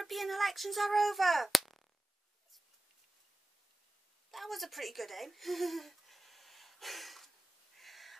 European elections are over. That was a pretty good aim.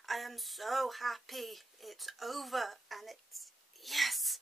I am so happy it's over and it's yes.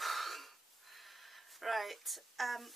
right. Um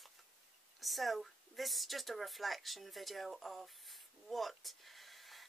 so this is just a reflection video of what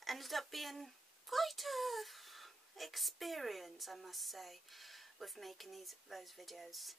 ended up being quite a experience I must say with making these those videos.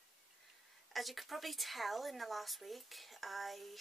As you could probably tell in the last week I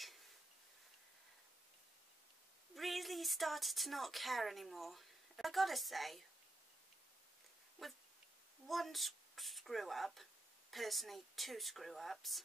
really started to not care anymore. I gotta say, with one screw up, personally two screw ups,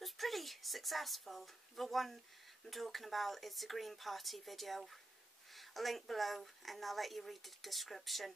it was pretty successful. The one I'm talking about is the Green Party video. A link below and I'll let you read the description.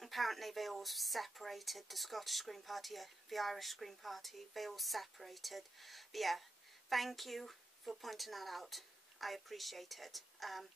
Apparently they all separated, the Scottish Green Party, the Irish Green Party, they all separated. But yeah, thank you for pointing that out. I appreciate it. Um,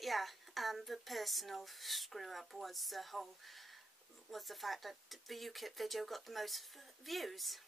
yeah, um, the personal screw up was the whole was the fact that the UKIP video got the most views,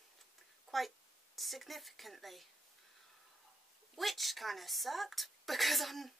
quite significantly, which kind of sucked because I'm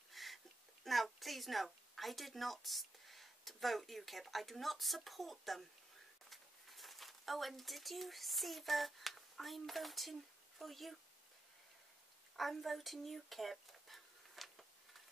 now please know I did not vote UKIP. I do not support them. Oh, and did you see the I'm voting for you? I'm voting UKIP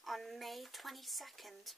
on May 22nd.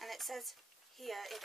And it says here, if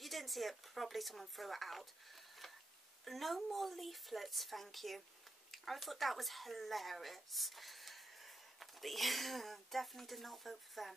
you didn't see it, probably someone threw it out. No more leaflets, thank you. I thought that was hilarious. But yeah, definitely did not vote for them.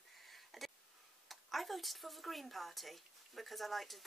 Voted for the Green Party because I liked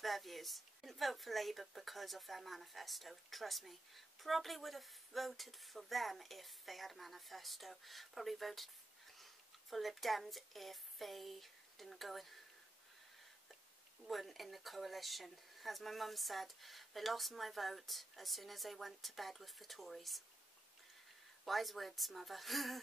their views. Didn't vote for Labour because of their manifesto, trust me. Probably would have voted for them if they had a manifesto. Probably voted for Lib Dems if they didn't go in, weren't in the coalition. As my mum said, they lost my vote as soon as they went to bed with the Tories. Wise words, mother.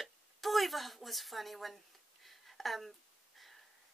but boy, that was funny when, um,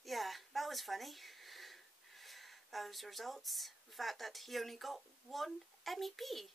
yeah, that was funny. Those results, the fact that he only got one MEP.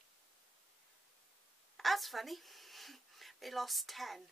That's funny. they lost ten.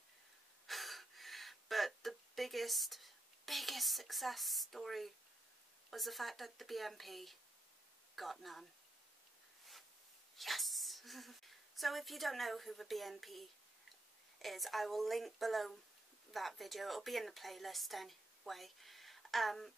But the biggest, biggest success story was the fact that the BNP got none. Yes! so if you don't know who the BNP is, I will link below that video. It'll be in the playlist anyway. Um,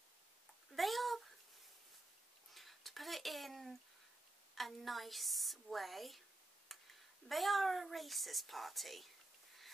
they are, to put it in a nice way, they are a racist party.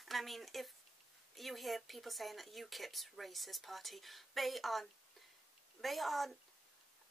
And I mean, if you hear people saying that UKIP's racist party. They are they are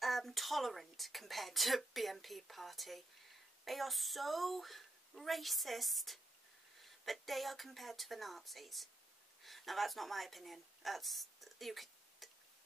um, tolerant compared to BNP party. They are so racist that they are compared to the Nazis. Now that's not my opinion. That's you could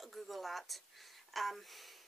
Google that. Um,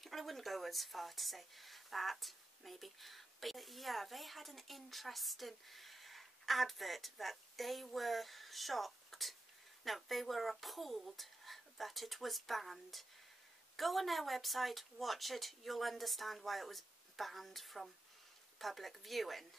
I wouldn't go as far to say that maybe, but yeah, they had an interesting advert that they were shocked no, they were appalled that it was banned. Go on their website, watch it, you'll understand why it was banned from public viewing.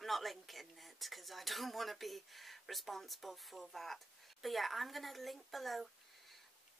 I'm not linking it because I don't want to be responsible for that. But yeah, I'm going to link below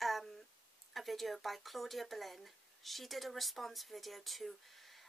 um, a video by Claudia Boleyn. She did a response video to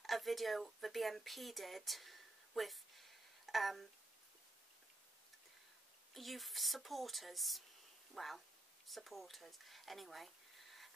a video the BNP did with um, youth supporters, well, supporters, anyway.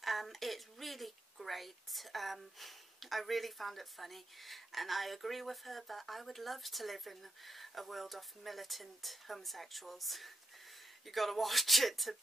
Um, it's really great. Um, I really found it funny, and I agree with her that I would love to live in a world of militant homosexuals. you got to watch it to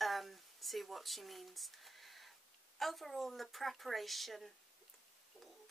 um, see what she means. Overall, the preparation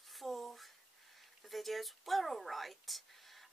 for the videos were alright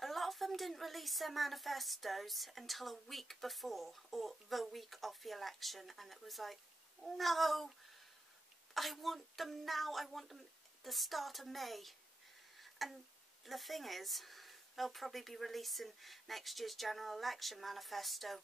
a lot of them didn't release their manifestos until a week before, or the week of the election, and it was like, no, I want them now, I want them the start of May. And the thing is, they'll probably be releasing next year's general election manifesto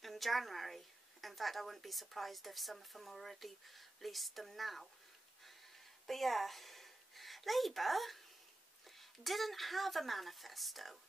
in January. In fact, I wouldn't be surprised if some of them already released them now. But yeah, Labour didn't have a manifesto.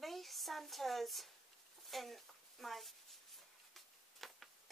They sent us in my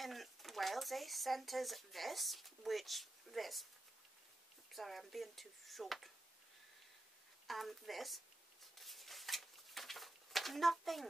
in Wales. They sent us this, which this. Sorry, I'm being too short. Um, this. Nothing,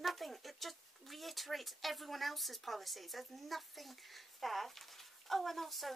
nothing. It just reiterates everyone else's policies. There's nothing there. Oh, and also,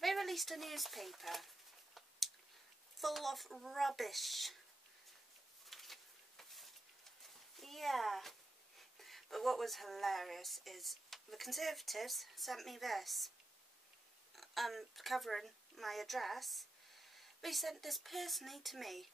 they released a newspaper full of rubbish. Yeah. But what was hilarious is the Conservatives sent me this. Um, covering my address. They sent this personally to me.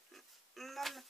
Mum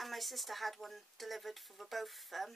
and my sister had one delivered for the both of them.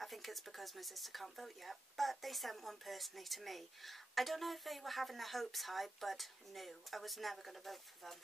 I think it's because my sister can't vote yet, but they sent one personally to me. I don't know if they were having their hopes high, but no, I was never going to vote for them.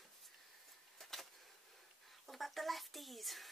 What about the lefties?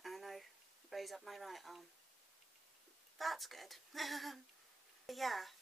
And I raise up my right arm. That's good. yeah.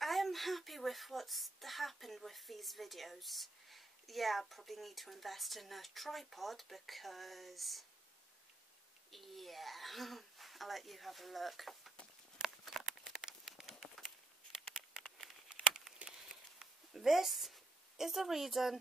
I am happy with what's happened with these videos yeah, I probably need to invest in a tripod because, yeah, I'll let you have a look. This is the reason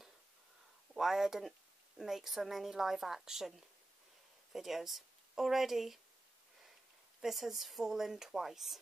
why I didn't make so many live action videos. Already, this has fallen twice.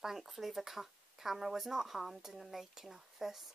Thankfully, the ca camera was not harmed in the making of this.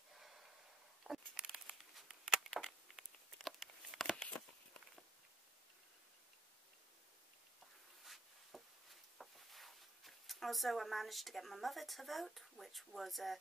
Also, I managed to get my mother to vote, which was a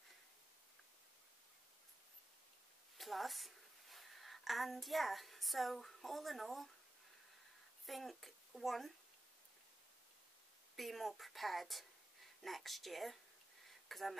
plus. And yeah, so all in all, think one, be more prepared next year, because I'm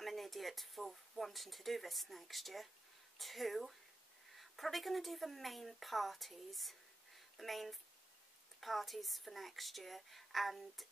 I'm an idiot for wanting to do this next year. Two, probably going to do the main parties, the main parties for next year, and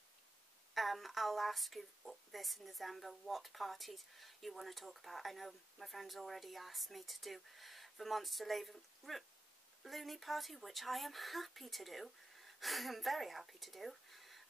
um, I'll ask you this in December, what parties you want to talk about. I know my friends already asked me to do the Monster Raving Loony Party, which I am happy to do. I'm very happy to do.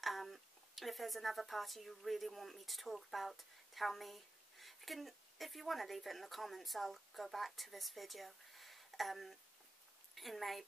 Um, if there's another party you really want me to talk about, tell me. If you can, if you want to leave it in the comments, I'll go back to this video um, in May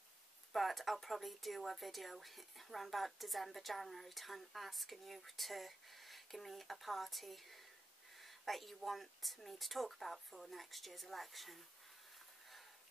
but I'll probably do a video around about December, January time asking you to give me a party that you want me to talk about for next year's election.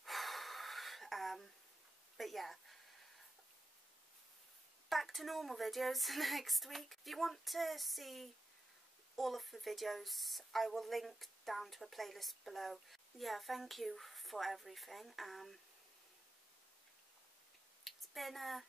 um, but yeah, back to normal videos next week. If you want to see all of the videos, I will link down to a playlist below. Yeah, thank you for everything. Um, been a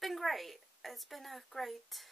been great. It's been a great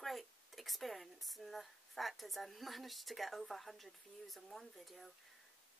great experience and the fact is I managed to get over 100 views on one video.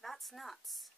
That's nuts.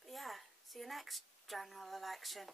But yeah, see you next general election.